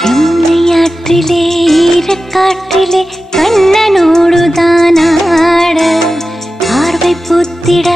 யமுனையாற்றிலே ஈரக்காற்றிலே கண்ணனோடுதான் ஆட. பார்வை புத்திட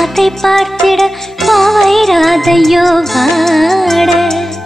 பாதை பார்த்திட பாவை ராதையோ வாட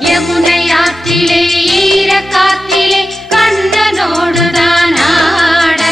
யமுனை ஆற்றிலே ஈர காத்திலே கண்ணனோடுதான் ஆட.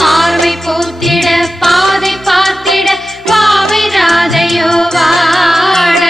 பார்வை போத்திட பாதை பார்த்திட பாவை ராதையோ வாட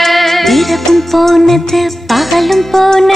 இரவும் போனது பகலும் போனது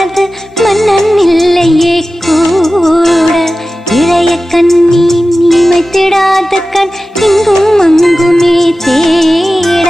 நீமைத்திடாத கண் இங்கும் அங்குமே தேட.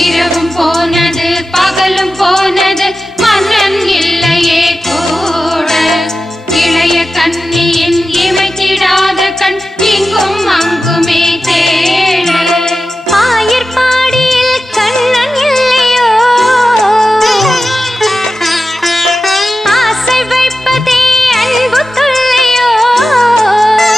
இரவும் போனது பகலும் போனது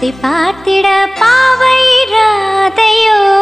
பார்த்திட பார்த்திட பாவை ராதையோ?